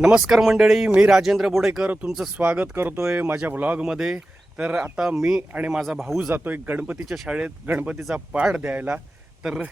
नमस्कार मंडळी मी राजेंद्र बोडेकर तुमचं स्वागत करतोय माझ्या व्लॉगमध्ये. तर आता मी आणि माझा भाऊ जातोय गणपतीच्या शाळेत गणपतीचा पाठ द्यायला. तर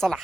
चला.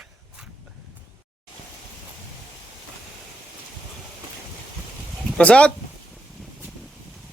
प्रसाद!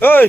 ओय!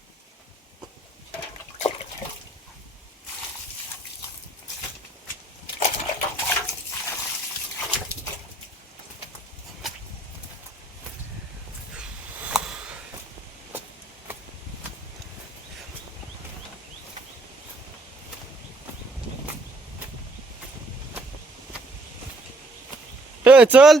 ए चल.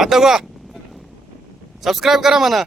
आता बा सबस्क्राईब करा म्हणा.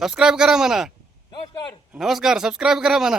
सबस्क्राईब करा म्हणा. नमस्कार. नमस्कार सबस्क्राईब करा म्हणा.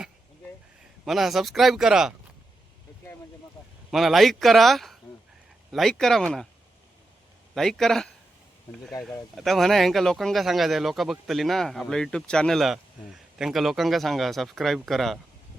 म्हणा सबस्क्राईब करा. म्हणजे मग म्हणा लाईक करा. लाईक करा म्हणा. लाईक करा. म्हणजे काय करायचं? आता म्हणा ह्यांका लोकांका सांगायचं लोक बघतली ना आपलं युट्यूब चॅनल त्यांका लोकांका सांगा सबस्क्राईब करा.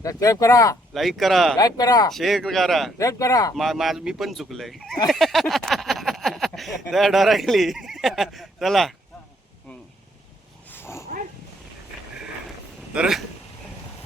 सबस्क्राईब करा. लाईक करा. लाईक करा. शेअर करा. शेअर करा. मा माझ मी पण चुकलंय. जरा डरा गेली. चला. हम्म. तर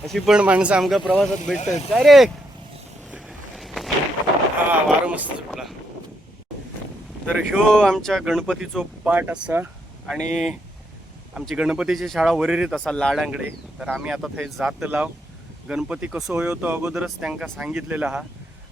अशी पण माणसं आमका प्रवासात भेटतात. काय रे हा वारो मस्त सुटला तर ह्यो आमच्या गणपतीचो पाठ असा आणि आमची गणपतीची शाळा वरेरीत असा लाडांकडे तर आम्ही आता थंय जात लाव. गणपती कसो होयो तो अगोदरच त्यांका सांगितलेलं हा.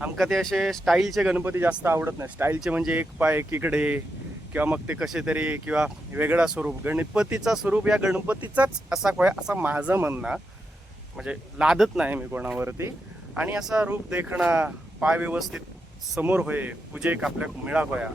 आमका ते असे स्टाईलचे गणपती जास्त आवडत नाही. स्टाईलचे म्हणजे एक पाय एकीकडे किंवा मग ते कसे तरी किंवा वेगळा स्वरूप. गणपतीचा स्वरूप या गणपतीचाच असा काय असा माझं म्हणणं. म्हणजे लादत नाही मी कोणावरती. आणि असा रूप देखणा पाय व्यवस्थित समोर होय पूजेक आपल्या मिळा होया.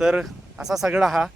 तर असा सगळा हा.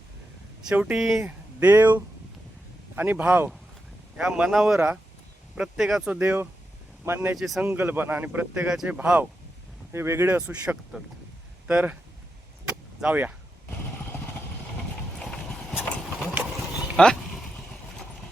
शेवटी देव आणि भाव ह्या मनावर हा. प्रत्येकाचो देव मानण्याची संकल्पना आणि प्रत्येकाचे भाव हे वेगळे असू शकतात. तर जाऊया. हा?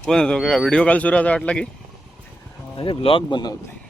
कोण होतो का व्हिडिओ कॉल सुरू वाटला की? अरे ब्लॉग बनवते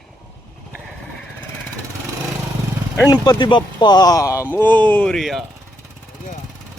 गणपती बाप्पा मोर्या.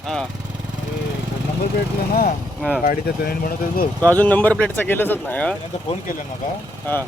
हा. नंबर प्लेटला ना. गाडीचा पेमेंट आहे बघ तो अजून नंबर प्लेटचा केलंच नाही हा? फोन केला ना का हा.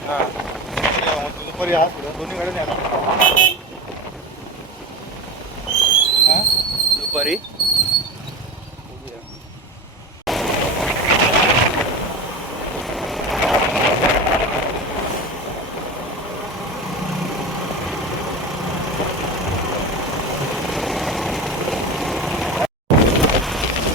दुपारी? आज पुढं दोन्ही गाड्या नाही हा दुपारी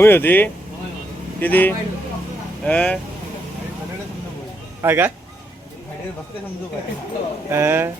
कमी होती? किती? काय काय समजू काय? अं?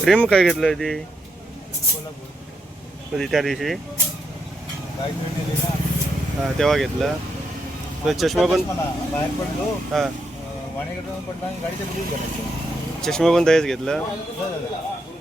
प्रेम काय घेतलं ती कधी त्या दिवशी. हा तेव्हा घेतलं. तो चष्मा पण बाहेर पडलो हा पडला आणि गाडीच्या चष्मा पण तयाच घेतलं.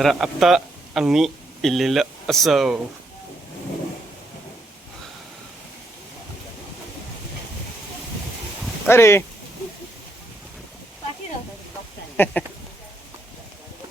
तर आत्ता आम्ही इलेलं असं अरे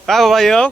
काय बाबा येऊ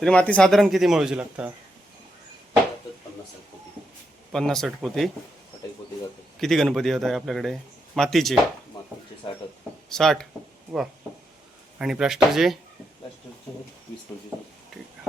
तरी माती साधारण किती मळूची लागता? जातात पन्नास साठ पोती. किती गणपती होत आहे आपल्याकडे? मातीचे? साठ. वा. आणि प्लास्टरचे? ठीक.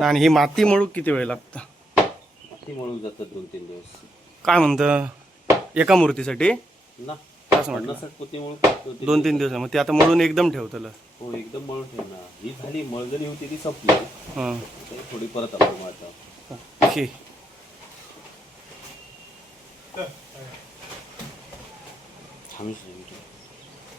आणि ही माती मळू किती वेळ लागतं? जातात दोन तीन दिवस काय म्हणतं? एका मूर्तीसाठी? ना. दोन तीन दिवस मग ते आता मळून एकदम ठेवतलं. हो एकदम मळून ठेव ना. ही झाली मळजणी होती ती संपली. हां. थोडी परत आपण मळतो. ओके.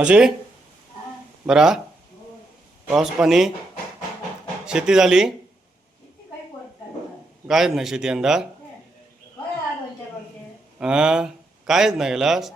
असे बरा. पाऊस पाणी. शेती झाली? कायच नाही शेती यंदा. हां. कायच नाही गेलास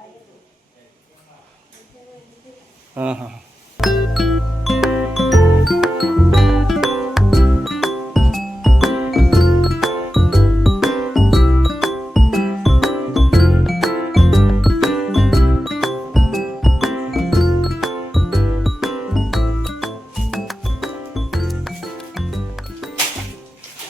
हां हां.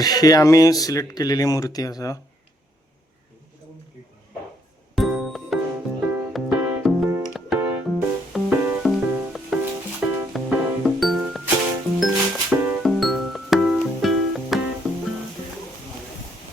तर ही आम्ही सिलेक्ट केलेली मूर्ती असा.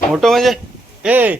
मोठं म्हणजे? ए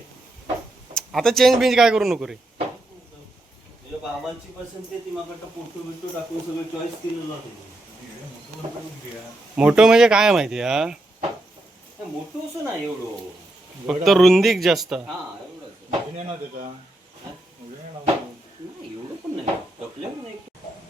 आता चेंज बिंज काय करू नको रे. बाबांची पसंत आहे ती मागं फोटो बिटो टाकून सगळं चॉईस केलेलं होतं मोठं म्हणजे काय माहिती हा मोठं असं नाही एवढं. फक्त रुंदीक जास्त. हा एवढंच. घेऊन ये ना त्याचा नाही एवढं पण नाही. टपल्या पण नाही.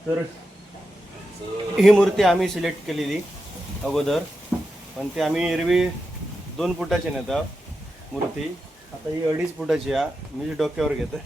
तर ही मूर्ती आम्ही सिलेक्ट केलेली अगोदर. पण ती आम्ही एरवी दोन फुटाची नेता मूर्ती. आता ही अडीच फुटाची आहे. मी जी डोक्यावर घेतोय.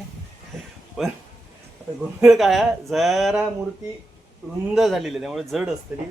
पण आता गोंधळ काय आहे, जरा मूर्ती रुंद झालेली आहे. त्यामुळे जड असतली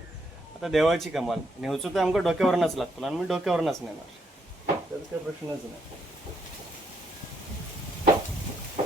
आता देवाची कमाल. नेवचो तर आमका डोक्यावरनच लागतो. आणि मी डोक्यावरनच नेणार. तर काही प्रश्नच नाही.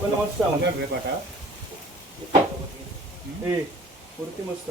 पण मस्त आहे. रे पाटा ए मूर्ती मस्त.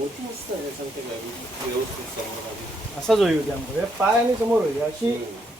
मस्त आहे. सांगते व्यवस्थित समोर. असाच होई होती आमच्या पाय आणि समोर होई अशी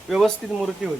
व्यवस्थित मूर्ती होई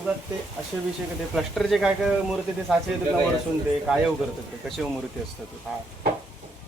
उगाच ते असे विषय का ते प्लास्टरचे काय काय मूर्ती ते साचे येतात ना वरसून ते काय करतात ते? कसे मूर्ती असतात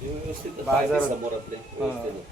व्यवस्थित असं बाजारात. आहे समोरातले व्यवस्थित. आहे.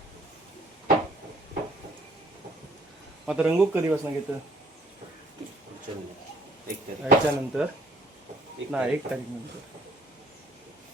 मग आता रंगूक कधी घेतं महिन्यात. एक याच्यानंतर? एक ना एक तारीख नंतर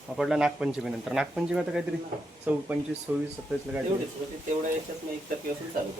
आपला नागपंचमी नंतर नागपंचमी आता काहीतरी चौ पंचवीस सव्वीस सत्तावीसला काय तेवढेच मग ते तेवढ्या याच्यात मग एक तारखेपासून चालू.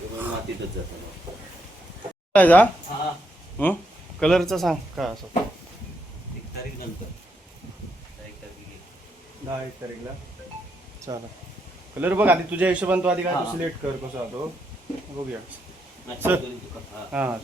ते मग मातीतच जातं मग. जा? हा. कलरचं सांग. का असं? एक तारीख नंतर आता एक तारीख गेली. दहा एक तारीखला. चालेल. कलर बघ आधी तुझ्या हिशोबाने तू आधी काय. सिलेक्ट कर कसं होतो बघूया. चल. हा.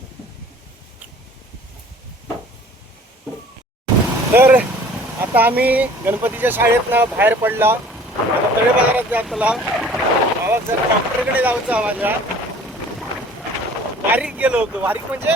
तर आता आम्ही गणपतीच्या शाळेतनं बाहेर पडला. आता तळे बाजारात जातला. गावात जर डॉक्टरकडे जायचा माझ्या वारीक गेलो होतो. वारीक म्हणजे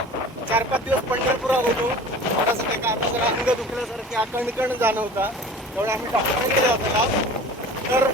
चार पाच दिवस पंढरपुरा होतो. थोडासा काही काय आपल्याला अंग दुखल्यासारखे कणकण जाणवता. तेवढ्या आम्ही डॉक्टरने तर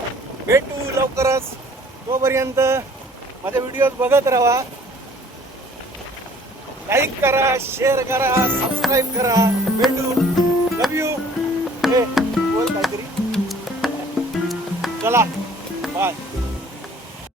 भेटू लवकरच. तोपर्यंत माझे व्हिडिओज बघत राहा. लाईक करा शेअर करा सबस्क्राईब करा. भेटू. लव यू हे बोल काहीतरी. चला. बाय